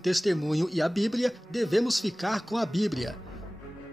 testemunho e a Bíblia, devemos ficar com a Bíblia.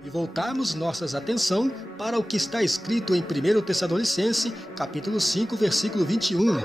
E voltarmos nossas atenção para o que está escrito em 1 Tessalonicense, capítulo 5, versículo 21.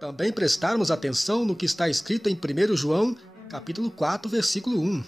Também prestarmos atenção no que está escrito em 1 João, capítulo 4, versículo 1.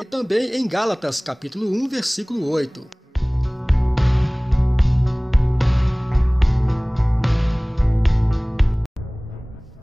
E também em Gálatas, capítulo 1, versículo 8.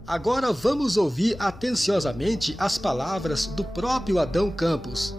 Agora vamos ouvir atenciosamente as palavras do próprio Adão Campos.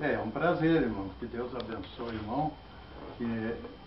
É, é um prazer, irmão. Que Deus abençoe, irmão, que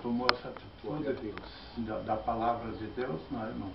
tomou essa atitude da, da palavra de Deus, não é, irmão?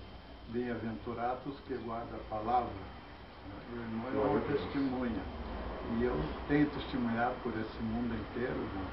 Bem-aventurados que guardam a palavra. O irmão é uma testemunha. E eu tenho testemunhado por esse mundo inteiro, irmão,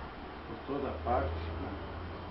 por toda parte, né?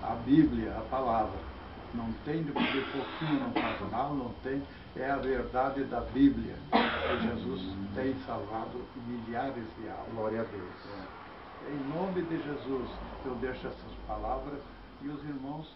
a Bíblia, a palavra. Não tem de pouquinho não faz mal, não tem. É a verdade da Bíblia. E Jesus tem salvado milhares de almas. Glória a Deus. É. Em nome de Jesus, eu deixo essas palavras e os irmãos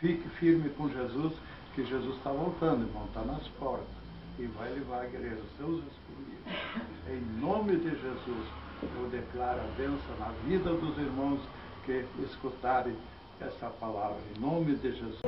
fiquem firmes com Jesus, que Jesus está voltando, irmão, está nas portas e vai levar a igreja, seus escolhidos. Em nome de Jesus, eu declaro a bênção na vida dos irmãos que escutarem essa palavra, em nome de Jesus.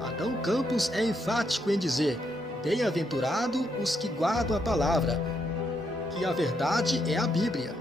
Adão Campos é enfático em dizer: Bem-aventurado os que guardam a palavra, que a verdade é a Bíblia.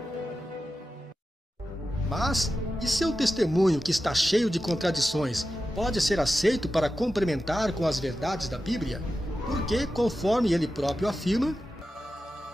Mas e seu testemunho, que está cheio de contradições, pode ser aceito para complementar com as verdades da Bíblia? Porque, conforme ele próprio afirma,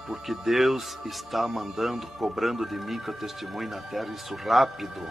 porque Deus está mandando, cobrando de mim que eu testemunhe na terra isso rápido,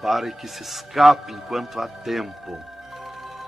para que se escape enquanto há tempo,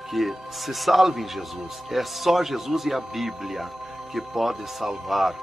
que se salve em Jesus. É só Jesus e a Bíblia que pode salvar.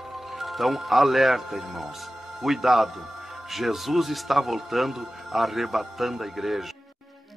Então, alerta, irmãos, cuidado. Jesus está voltando, arrebatando a igreja.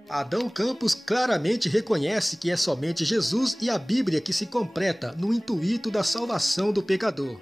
Adão Campos claramente reconhece que é somente Jesus e a Bíblia que se completa no intuito da salvação do pecador.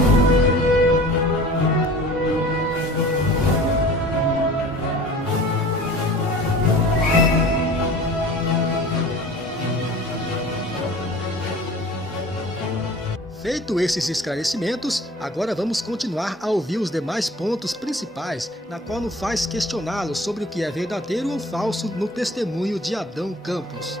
Feito esses esclarecimentos, agora vamos continuar a ouvir os demais pontos principais, na qual nos faz questioná-lo sobre o que é verdadeiro ou falso no testemunho de Adão Campos.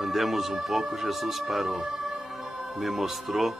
Andemos um pouco, Jesus parou, me mostrou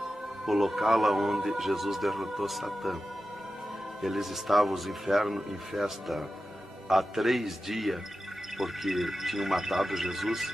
o local onde Jesus derrotou Satã. Eles estavam os infernos em festa há três dias, porque tinham matado Jesus,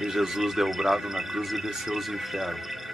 e Jesus deu o brado na cruz e desceu aos infernos.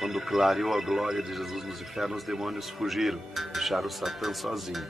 Quando clareou a glória de Jesus nos infernos, os demônios fugiram, deixaram Satã sozinho.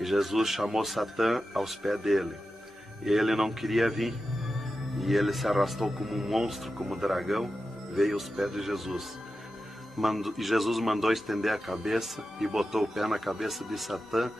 E Jesus chamou Satã aos pés dele. E ele não queria vir. E ele se arrastou como um monstro, como um dragão, veio aos pés de Jesus. e Jesus mandou estender a cabeça e botou o pé na cabeça de Satã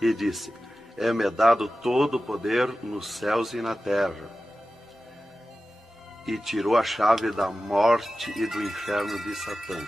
e disse: é-me dado todo o poder nos céus e na terra. E tirou a chave da morte e do inferno de Satã.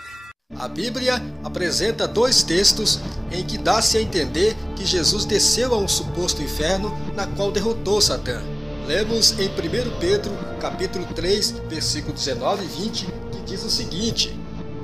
A Bíblia apresenta dois textos em que dá-se a entender que Jesus desceu a um suposto inferno na qual derrotou Satã. Lemos em 1 Pedro, capítulo 3, versículo 19 e 20, que diz o seguinte: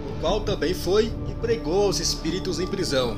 O qual também foi e pregou aos espíritos em prisão,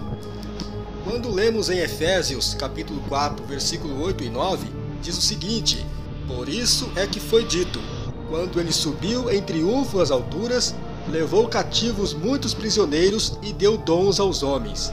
quando lemos em Efésios, capítulo 4, versículo 8 e 9, diz o seguinte: Por isso é que foi dito: quando ele subiu em triunfo às alturas, levou cativos muitos prisioneiros e deu dons aos homens.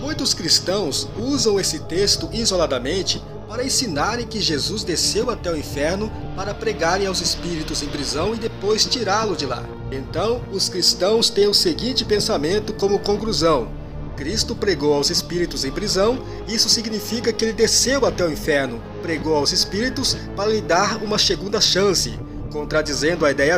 Muitos cristãos usam esse texto isoladamente para ensinarem que Jesus desceu até o inferno para pregarem aos espíritos em prisão e depois tirá-lo de lá. Então, os cristãos têm o seguinte pensamento como conclusão: Cristo pregou aos espíritos em prisão, isso significa que ele desceu até o inferno, pregou aos espíritos para lhe dar uma segunda chance, contradizendo a ideia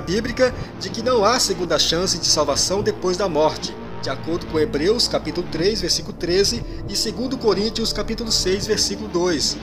bíblica de que não há segunda chance de salvação depois da morte, de acordo com Hebreus capítulo 3, versículo 13 e 2 Coríntios capítulo 6, versículo 2.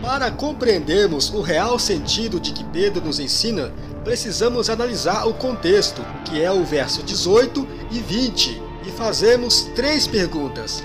Para compreendermos o real sentido de que Pedro nos ensina, precisamos analisar o contexto, que é o verso 18 e 20, e fazemos três perguntas.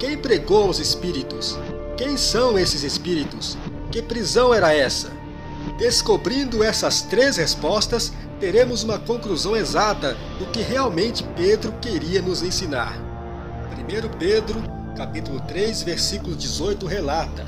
Quem pregou aos espíritos? Quem são esses espíritos? Que prisão era essa? Descobrindo essas três respostas, teremos uma conclusão exata do que realmente Pedro queria nos ensinar. 1 Pedro, capítulo 3, versículo 18 relata: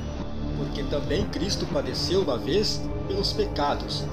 Porque também Cristo padeceu uma vez pelos pecados,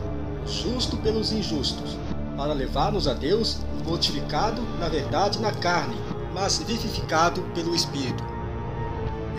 justo pelos injustos, para levar-nos a Deus, mortificado, na verdade, na carne, mas vivificado pelo Espírito.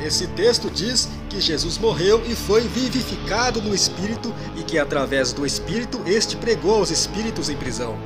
Esse texto diz que Jesus morreu e foi vivificado no Espírito e que através do Espírito este pregou aos espíritos em prisão.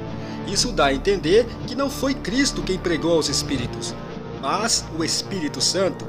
Isso dá a entender que não foi Cristo quem pregou aos espíritos, mas o Espírito Santo.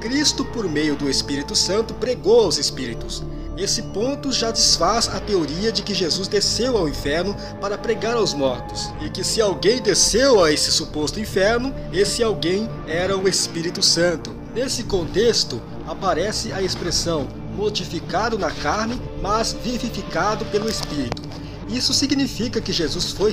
Cristo, por meio do Espírito Santo, pregou aos espíritos. Esse ponto já desfaz a teoria de que Jesus desceu ao inferno para pregar aos mortos, e que se alguém desceu a esse suposto inferno, esse alguém era o Espírito Santo. Nesse contexto, aparece a expressão mortificado na carne, mas vivificado pelo Espírito. Isso significa que Jesus foi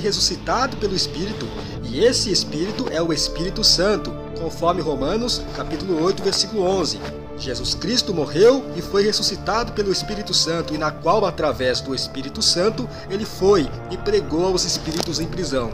ressuscitado pelo Espírito, e esse Espírito é o Espírito Santo, conforme Romanos, capítulo 8, versículo 11. Jesus Cristo morreu e foi ressuscitado pelo Espírito Santo, e na qual, através do Espírito Santo, ele foi e pregou aos espíritos em prisão.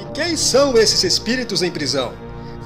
E quem são esses espíritos em prisão?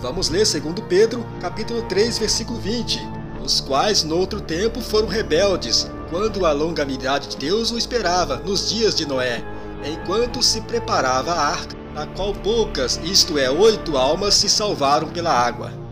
Vamos ler 2 Pedro, capítulo 3, versículo 20. Os quais, noutro tempo, foram rebeldes, quando a longanimidade de Deus o esperava, nos dias de Noé, enquanto se preparava a arca, na qual poucas, isto é, oito almas, se salvaram pela água.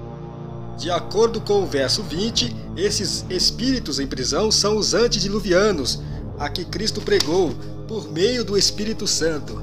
De acordo com o verso 20, esses espíritos em prisão são os antediluvianos, a que Cristo pregou por meio do Espírito Santo.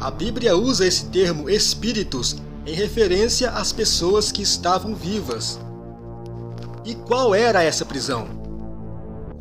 A Bíblia usa esse termo espíritos em referência às pessoas que estavam vivas. E qual era essa prisão?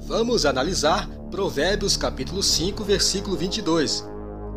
Vamos analisar Provérbios capítulo 5, versículo 22.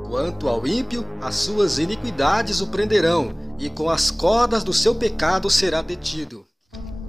Quanto ao ímpio, as suas iniquidades o prenderão, e com as cordas do seu pecado será detido.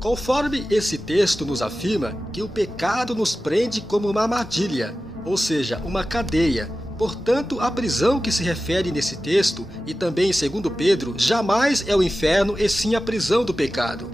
Conforme esse texto nos afirma que o pecado nos prende como uma armadilha, ou seja, uma cadeia. Portanto, a prisão que se refere nesse texto, e também segundo Pedro, jamais é o inferno e sim a prisão do pecado.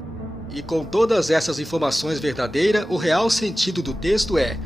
E com todas essas informações verdadeiras, o real sentido do texto é: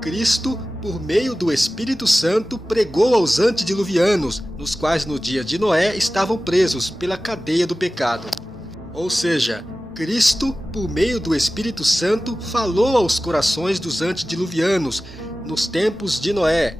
Cristo, por meio do Espírito Santo, pregou aos antediluvianos, nos quais no dia de Noé estavam presos pela cadeia do pecado. Ou seja, Cristo, por meio do Espírito Santo, falou aos corações dos antediluvianos nos tempos de Noé.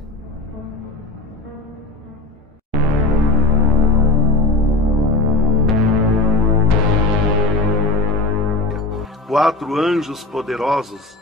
Quatro anjos poderosos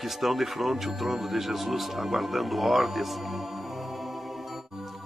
que estão de frente ao trono de Jesus, aguardando ordens.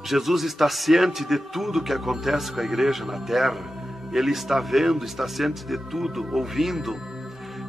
Jesus está ciente de tudo que acontece com a igreja na terra ele está vendo, está ciente de tudo, ouvindo.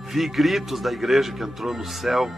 Vi gritos da igreja que entrou no céu.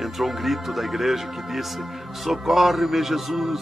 Entrou um grito da igreja que disse: Socorre-me, Jesus.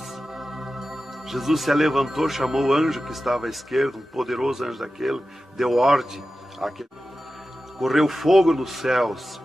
Jesus se levantou, chamou o anjo que estava à esquerda, um poderoso anjo daquele, deu ordem. Aquele... Correu fogo nos céus,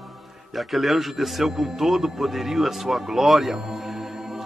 e aquele anjo desceu com todo o poderio a sua glória,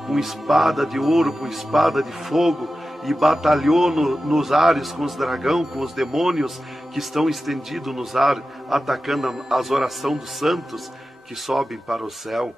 com espada de ouro, com espada de fogo, e batalhou no, nos ares com os dragão, com os demônios que estão estendidos nos ares, atacando as orações dos santos que sobem para o céu.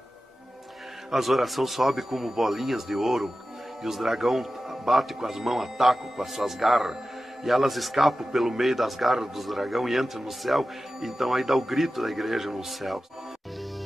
As orações sobem como bolinhas de ouro, e os dragão batem com as mãos, atacam com as suas garras, e elas escapam pelo meio das garras dos dragão e entram no céu. Então aí dá o grito da igreja no céu.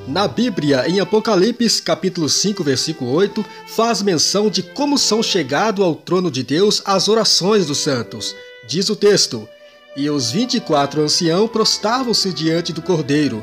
Na Bíblia, em Apocalipse capítulo 5, versículo 8, faz menção de como são chegado ao trono de Deus as orações dos santos. Diz o texto: E os vinte e quatro anciãos prostavam-se diante do Cordeiro,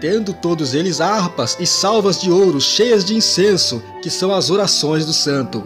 tendo todos eles harpas e salvas de ouro cheias de incenso, que são as orações do santo.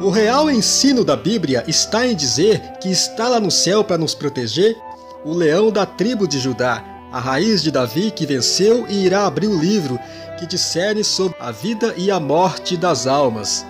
O real ensino da Bíblia está em dizer que está lá no céu para nos proteger o leão da tribo de Judá, a raiz de Davi que venceu e irá abrir o livro que discerne sobre a vida e a morte das almas.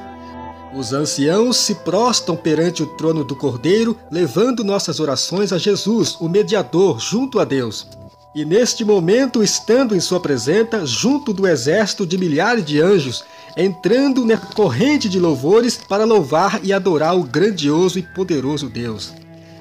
Os anciãos se prostam perante o trono do Cordeiro, levando nossas orações a Jesus, o mediador, junto a Deus. E neste momento, estando em sua presença, junto do exército de milhares de anjos, entrando na corrente de louvores para louvar e adorar o grandioso e poderoso Deus.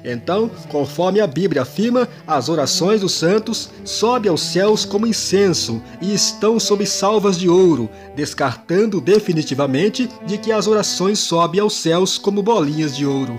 Então, conforme a Bíblia afirma, as orações dos santos sobem aos céus como incenso e estão sob salvas de ouro, descartando definitivamente de que as orações sobem aos céus como bolinhas de ouro.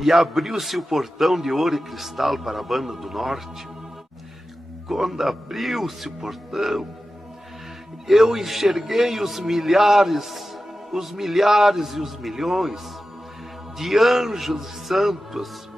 E abriu-se o portão de ouro e cristal para a banda do norte. Quando abriu-se o portão, eu enxerguei os milhares, os milhares e os milhões de anjos santos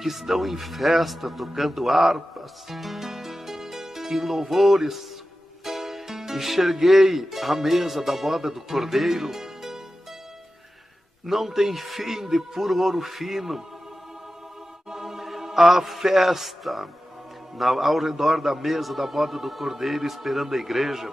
que estão em festa tocando harpas, em louvores. Enxerguei a mesa da boda do cordeiro. Não tem fim de puro ouro fino. A festa na, ao redor da mesa da boda do cordeiro, esperando a igreja.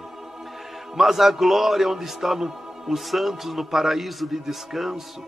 Mas a glória onde estão os santos no paraíso de descanso,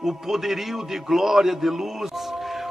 o poderio de glória, de luz,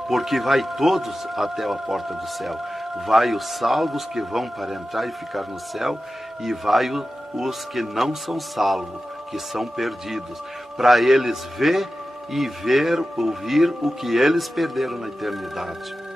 porque vai todos até a porta do céu. Vai os salvos que vão para entrar e ficar no céu, e vai os que não são salvos, que são perdidos, para eles ver e ver, ouvir o que eles perderam na eternidade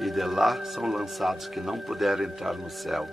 e de lá são lançados que não puderam entrar no céu.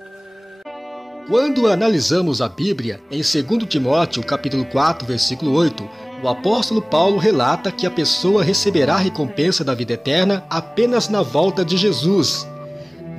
Quando analisamos a Bíblia, em 2 Timóteo, capítulo 4, versículo 8, o apóstolo Paulo relata que a pessoa receberá a recompensa da vida eterna apenas na volta de Jesus.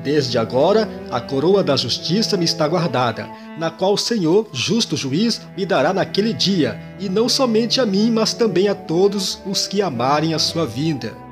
Desde agora, a coroa da justiça me está guardada, na qual o Senhor, justo juiz, me dará naquele dia, e não somente a mim, mas também a todos os que amarem a sua vinda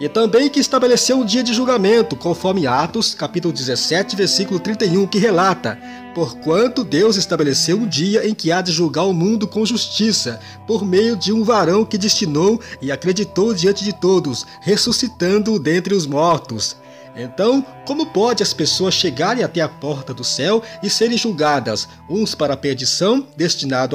e também que estabeleceu um dia de julgamento, conforme Atos, capítulo 17, versículo 31, que relata: Porquanto Deus estabeleceu um dia em que há de julgar o mundo com justiça, por meio de um varão que destinou e acreditou diante de todos, ressuscitando-o dentre os mortos. Então, como pode as pessoas chegarem até a porta do céu e serem julgadas, uns para a perdição, destinado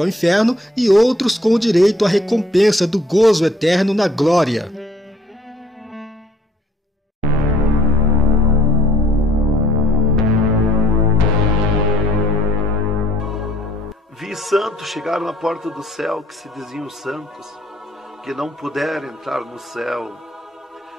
ao inferno, e outros com o direito à recompensa do gozo eterno na glória? Santos chegaram à porta do céu que se diziam santos, que não puderam entrar no céu.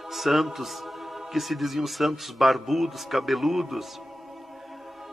Santos que se diziam santos barbudos, cabeludos.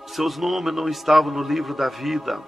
Seus nomes não estavam no livro da vida.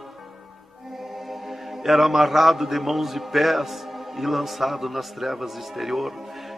Era amarrado de mãos e pés e lançado nas trevas exterior.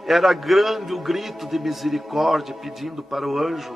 Era grande o grito de misericórdia pedindo para o anjo,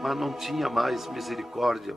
mas não tinha mais misericórdia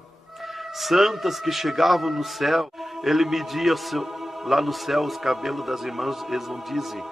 santas que chegavam no céu. Ele media seu, lá no céu os cabelos das irmãs, eles não dizem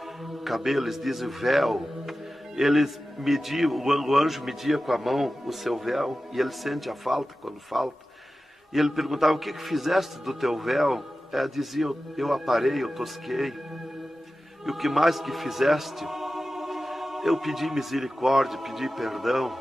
cabelo, eles dizem véu. Eles mediam, o anjo media com a mão o seu véu e ele sente a falta quando falta. E ele perguntava: O que, que fizeste do teu véu? Ela dizia: Eu aparei, eu tosquei. E o que mais que fizeste? Eu pedi misericórdia, pedi perdão.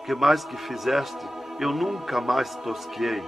O que mais que fizeste? Eu nunca mais tosquei.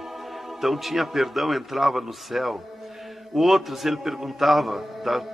Então tinha perdão, entrava no céu. Outros ele perguntava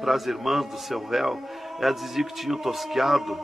para as irmãs do seu véu, ela dizia que tinham tosqueado.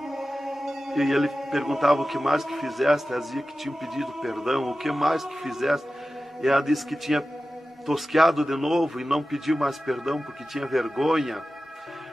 E ele perguntava o que mais que fizeste, ela dizia que tinham pedido perdão, o que mais que fizeste. E ela disse que tinha tosqueado de novo e não pediu mais perdão porque tinha vergonha.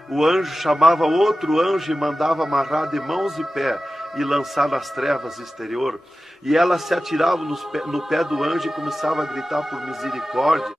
O anjo chamava outro anjo e mandava amarrar de mãos e pé e lançar nas trevas exterior. E ela se atirava no pé do anjo e começava a gritar por misericórdia.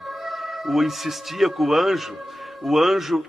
O insistia com o anjo. O anjo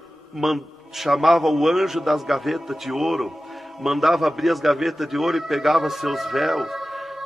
chamava o anjo das gavetas de ouro, mandava abrir as gavetas de ouro e pegava seus véus,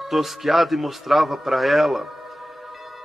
tosqueado e mostrava para ela.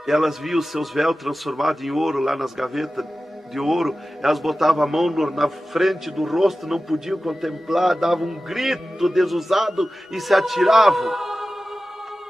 Elas viam seus véus transformados em ouro lá nas gavetas de ouro, elas botavam a mão na frente do rosto, não podiam contemplar, davam um grito desusado e se atiravam.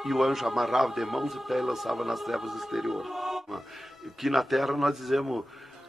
E o anjo amarrava de mãos e pés e lançava nas trevas exteriores. Que na terra nós dizemos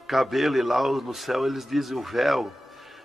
cabelo e lá no céu eles dizem o véu.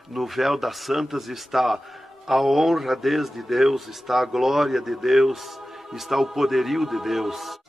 No véu das santas está a honra desde Deus, está a glória de Deus, está o poderio de Deus.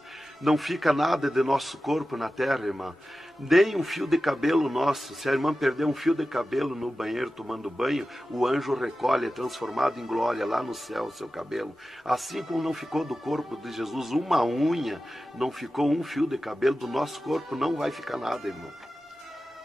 não fica nada de nosso corpo na terra, irmã. Nem um fio de cabelo nosso. Se a irmã perder um fio de cabelo no banheiro tomando banho, o anjo recolhe, é transformado em glória lá no céu o seu cabelo. Assim como não ficou do corpo de Jesus uma unha, não ficou um fio de cabelo do nosso corpo, não vai ficar nada, irmão.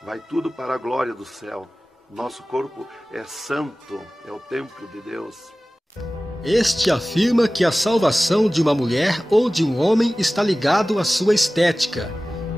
Vai tudo para a glória do céu. Nosso corpo é santo, é o templo de Deus. Este afirma que a salvação de uma mulher ou de um homem está ligado à sua estética.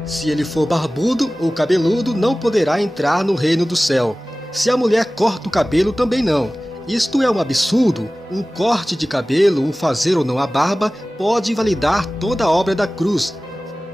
Se ele for barbudo ou cabeludo, não poderá entrar no reino do céu. Se a mulher corta o cabelo, também não. Isto é um absurdo. Um corte de cabelo, um fazer ou não a barba, pode invalidar toda a obra da cruz.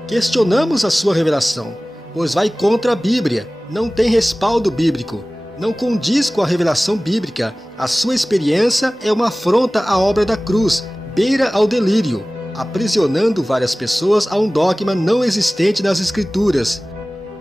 Questionamos a sua revelação, pois vai contra a Bíblia, não tem respaldo bíblico não condiz com a revelação bíblica. A sua experiência é uma afronta à obra da cruz, beira ao delírio, aprisionando várias pessoas a um dogma não existente nas Escrituras.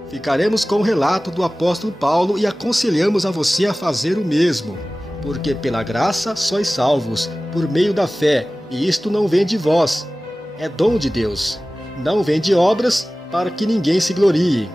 Ficaremos com o relato do apóstolo Paulo e aconselhamos a você a fazer o mesmo. Porque pela graça sois salvos, por meio da fé, e isto não vem de vós. É dom de Deus. Não vem de obras, para que ninguém se glorie.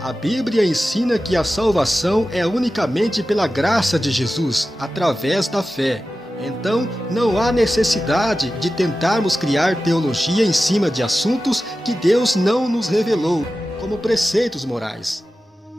A Bíblia ensina que a salvação é unicamente pela graça de Jesus, através da fé. Então, não há necessidade de tentarmos criar teologia em cima de assuntos que Deus não nos revelou, como preceitos morais.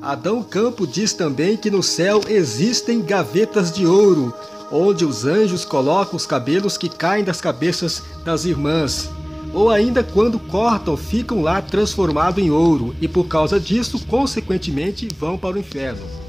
Adão Campo diz também que no céu existem gavetas de ouro, onde os anjos colocam os cabelos que caem das cabeças das irmãs ou ainda quando cortam ficam lá transformados em ouro e por causa disso, consequentemente, vão para o inferno.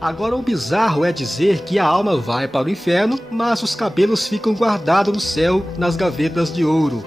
Agora o bizarro é dizer que a alma vai para o inferno, mas os cabelos ficam guardados no céu nas gavetas de ouro.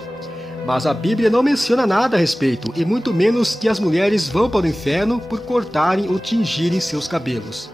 Mas a Bíblia não menciona nada a respeito, e muito menos que as mulheres vão para o inferno por cortarem ou tingirem seus cabelos.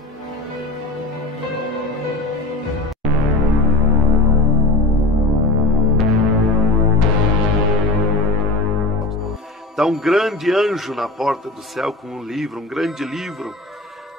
Está um grande anjo na porta do céu com um livro, um grande livro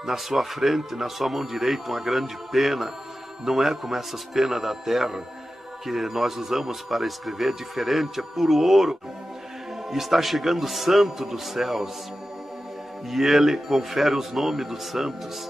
na sua frente, na sua mão direita, uma grande pena. Não é como essas penas da terra que nós usamos para escrever, é diferente, é puro ouro. E está chegando o santo dos céus. E ele confere os nomes dos santos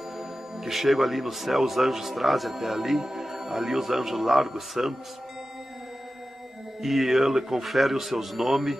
que chegam ali no céu, os anjos trazem até ali, ali os anjos largos santos. E ele confere os seus nomes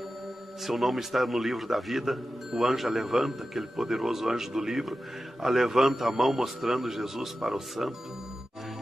seu nome está no livro da vida. O anjo levanta, aquele poderoso anjo do livro, a levanta a mão mostrando Jesus para o santo.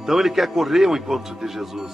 Então ele quer correr ao encontro de Jesus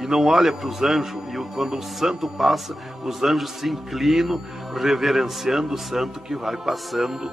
e não olha para os anjos. E quando o santo passa, os anjos se inclinam, reverenciando o santo que vai passando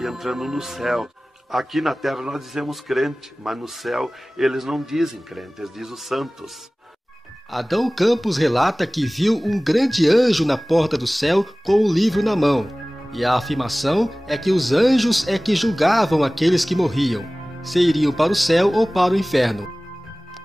e entrando no céu. Aqui na terra nós dizemos crente, mas no céu eles não dizem crente, eles dizem os santos. Adão Campos relata que viu um grande anjo na porta do céu com o livro na mão. E a afirmação é que os anjos é que julgavam aqueles que morriam, se iriam para o céu ou para o inferno.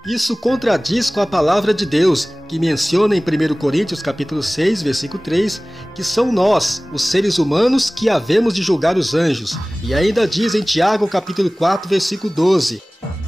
Isso contradiz com a palavra de Deus, que menciona em 1 Coríntios capítulo 6, versículo 3, que são nós, os seres humanos, que havemos de julgar os anjos. E ainda diz em Tiago capítulo 4, versículo 12: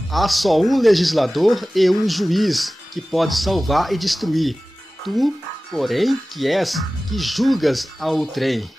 Há só um legislador e um juiz, que pode salvar e destruir. Tu, porém, que és, que julgas ao trem.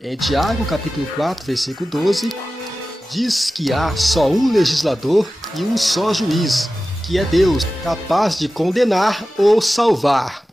Em Tiago, capítulo 4, versículo 12, diz que há só um legislador e um só juiz, que é Deus, capaz de condenar ou salvar.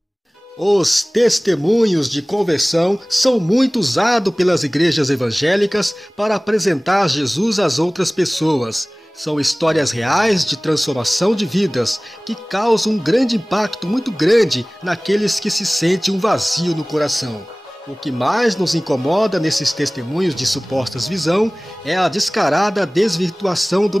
Os testemunhos de conversão são muito usados pelas igrejas evangélicas para apresentar Jesus às outras pessoas. São histórias reais de transformação de vidas que causam um grande impacto muito grande naqueles que se sentem um vazio no coração. O que mais nos incomoda nesses testemunhos de supostas visão é a descarada desvirtuação do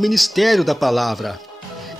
ministério da palavra.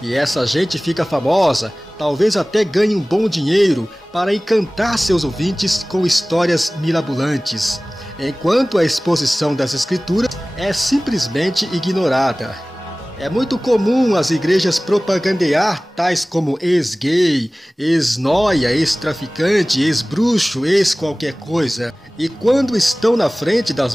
E essa gente fica famosa, talvez até ganhe um bom dinheiro para encantar seus ouvintes com histórias mirabolantes, enquanto a exposição das escrituras é simplesmente ignorada. É muito comum as igrejas propagandear tais como ex-gay, ex-noia, ex-traficante, ex-bruxo, ex-qualquer coisa. E quando estão na frente das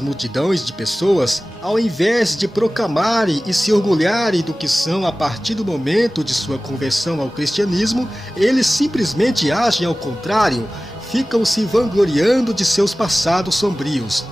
multidões de pessoas, ao invés de proclamarem e se orgulharem do que são a partir do momento de sua conversão ao cristianismo, eles simplesmente agem ao contrário, ficam se vangloriando de seus passados sombrios.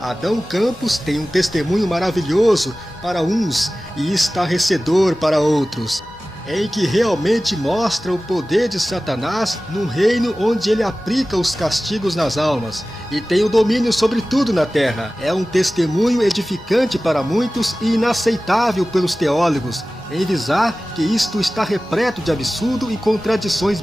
Adão Campos tem um testemunho maravilhoso para uns e estarrecedor para outros, em que realmente mostra o poder de Satanás num reino onde ele aplica os castigos nas almas e tem o domínio sobre tudo na terra. É um testemunho edificante para muitos e inaceitável pelos teólogos, em visar que isto está repleto de absurdo e contradições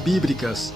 bíblicas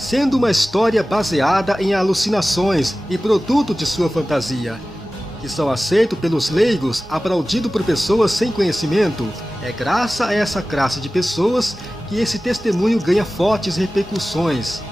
sendo uma história baseada em alucinações e produto de sua fantasia, que são aceitos pelos leigos, aplaudido por pessoas sem conhecimento. É graças a essa classe de pessoas que esse testemunho ganha fortes repercussões.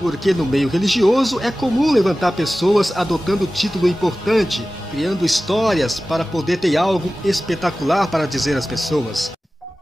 Porque no meio religioso é comum levantar pessoas adotando título importante, criando histórias para poder ter algo espetacular para dizer às pessoas.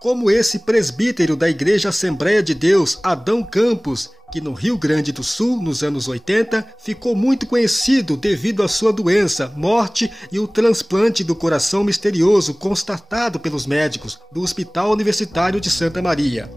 Como esse presbítero da Igreja Assembleia de Deus, Adão Campos, que no Rio Grande do Sul, nos anos 80, ficou muito conhecido devido à sua doença, morte e o transplante do coração misterioso constatado pelos médicos do Hospital Universitário de Santa Maria.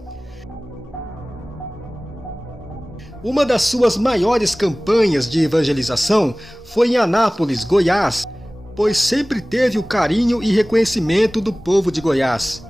Uma das suas maiores campanhas de evangelização foi em Anápolis, Goiás, pois sempre teve o carinho e reconhecimento do povo de Goiás.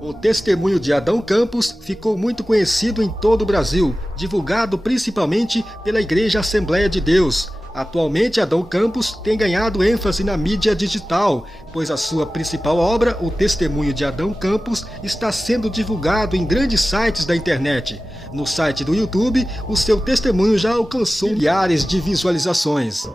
O testemunho de Adão Campos ficou muito conhecido em todo o Brasil, divulgado principalmente pela Igreja Assembleia de Deus. Atualmente, Adão Campos tem ganhado ênfase na mídia digital, pois a sua principal obra, O Testemunho de Adão Campos, está sendo divulgado em grandes sites da internet. No site do YouTube, o seu testemunho já alcançou milhares de visualizações.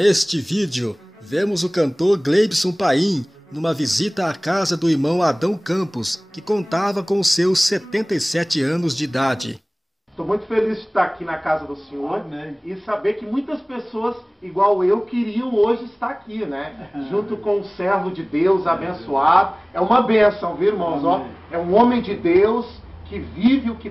Neste vídeo, vemos o cantor Gleibson Paim numa visita à casa do irmão Adão Campos, que contava com seus 77 anos de idade. Estou muito feliz de estar aqui na casa do Senhor Amém. e saber que muitas pessoas, igual eu, queriam hoje estar aqui, né? Junto com o servo de Deus abençoado. É uma benção, viu, irmãos? Ó, é um homem de Deus que vive o que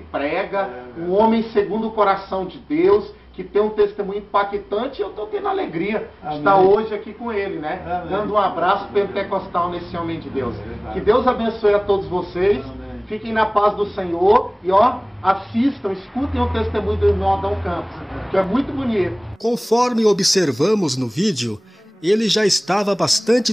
prega, um homem segundo o coração de Deus, que tem um testemunho impactante e eu estou tendo alegria Amém. de estar hoje aqui com ele, né? Amém. Dando um abraço pentecostal nesse homem de Deus. Amém. Que Deus abençoe a todos vocês. Fiquem na paz do Senhor e ó, assistam, escutem o testemunho do irmão Adão Campos, que é muito bonito. Conforme observamos no vídeo, ele já estava bastante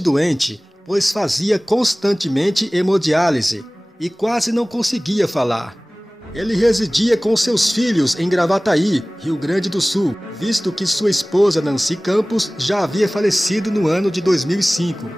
doente, pois fazia constantemente hemodiálise e quase não conseguia falar. Ele residia com seus filhos em Gravataí, Rio Grande do Sul, visto que sua esposa Nancy Campos já havia falecido no ano de 2005.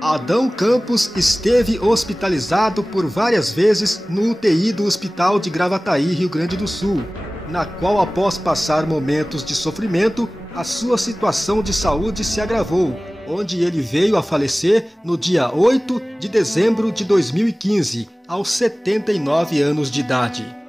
Adão Campos esteve hospitalizado por várias vezes no UTI do Hospital de Gravataí, Rio Grande do Sul, na qual, após passar momentos de sofrimento, a sua situação de saúde se agravou, onde ele veio a falecer no dia 8 de dezembro de 2015, aos 79 anos de idade.